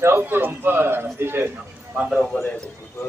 சிவப்பு ரொம்ப விசேஷம் மந்திர உபதேசத்துக்கு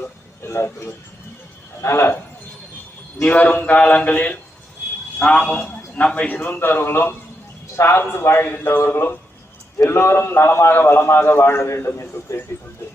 எல்லாத்துக்கும். அதனால இனி வரும் காலங்களில் நாமும் நம்மை சூழ்ந்தவர்களும் சார்ந்து வாழ்கின்றவர்களும் எல்லோரும் நலமாக வளமாக வாழ வேண்டும் என்று கேட்டுக்கொண்டு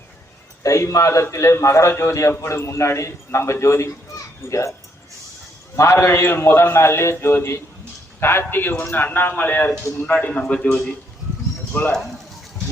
தை மாதத்திலே மகர ஜோதி அப்படி முன்னாடி நம்ம ஜோதி இங்க. மார்கழியில் முதல் நாள்லயே ஜோதி. கார்த்திகை ஒன்று அண்ணாமலையாருக்கு முன்னாடி நம்ம ஜோதி. போல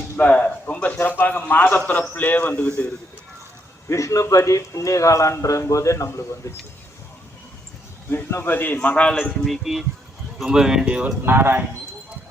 இப்ப ரொம்ப சிறப்பாக மாத பிறப்பிலே வந்துகிட்டு இருக்குது. விஷ்ணுபதி புண்ணியகாலான்ற போதே நம்மளுக்கு வந்துச்சு. விஷ்ணுபதி மகாலட்சுமிக்கு ரொம்ப வேண்டியவர் நாராயணி.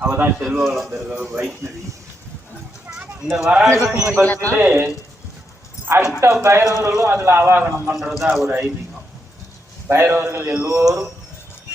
அவ தான் செல்வ வளம் வைஷ்ணவி. இந்த வராகி பத்திலே அஷ்ட பைரவர்களும் அதுல ஆவாகனம் பண்றதா ஒரு ஐதீகம். பைரவர்கள் எல்லோரும்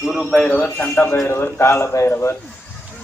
குரு பைரவர் சண்ட பைரவர் கால பைரவர்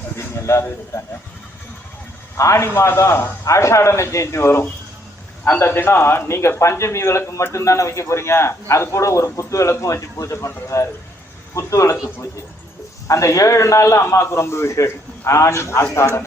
அப்படின்னு எல்லாரும் இருக்காங்க. ஆனி மாதம் ஆஷாட ஜெயந்தி வரும். அந்த தினம் நீங்க பஞ்சமி விளக்கு மட்டும்தானே வைக்க போறீங்க? அது கூட ஒரு குத்து விளக்கும் வச்சு பூஜை பண்றதா இருக்கு குத்து விளக்கு பூஜை. அந்த ஏழு நாள்ல அம்மாவுக்கு ரொம்ப விசேஷம். ஆனி ஆஷாடம்